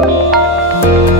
Música